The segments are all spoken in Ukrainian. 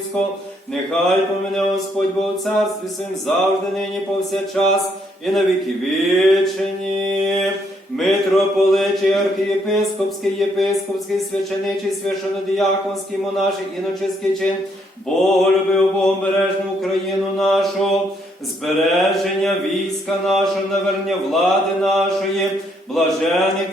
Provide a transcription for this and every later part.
Українського, нехай помине Господь Бог царстві син завжди, нині повсячас, і на віки вічені. Митрополичий, архієпископський, єпископський, священичий, священодіяконський, монаший, іночиський чин, Боголюбив Богом бережну Україну нашу, збереження війська нашого, навернення влади нашої, блажених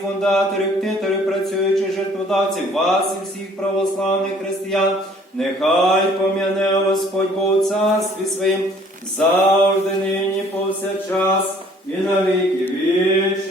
фундаторів, титорів, працюючих жертводавців, вас і всіх православних християн нехай пом'яне Господь Бо царстві своїм завжди нині повсякчас і навіки віч.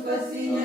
Спасіння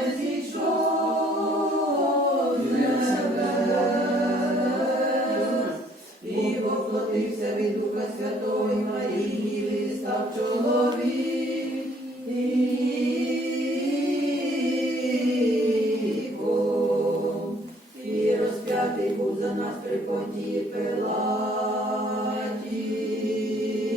нас приподії пилаті,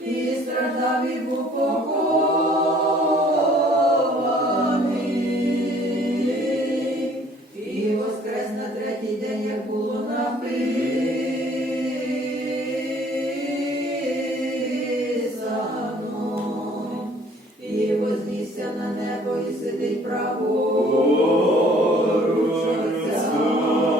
і страдав і був покой.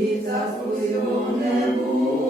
і заслужив небу.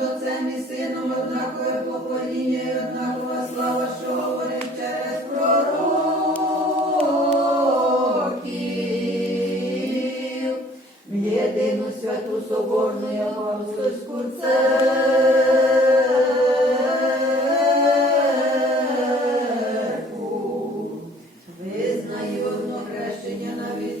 і одно хрещення навіть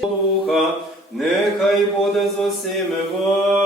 Духа, нехай буде з усіми вас.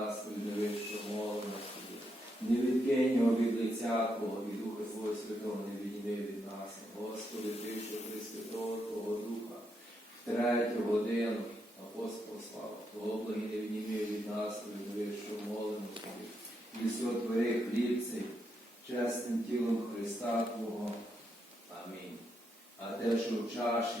те, в чаші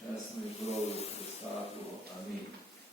чесної крови Христа Амінь.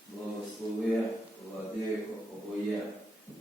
Благослови, владико, обоє,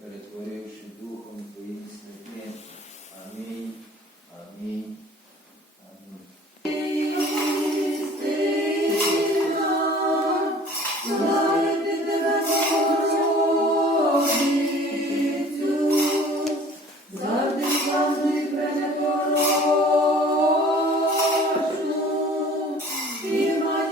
перетворивши Духом Твоїм святим. Амінь. Амінь.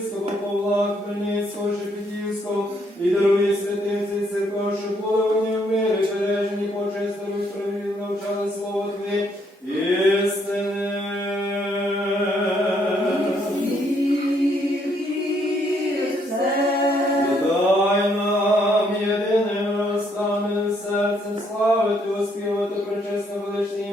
Христову повлагані,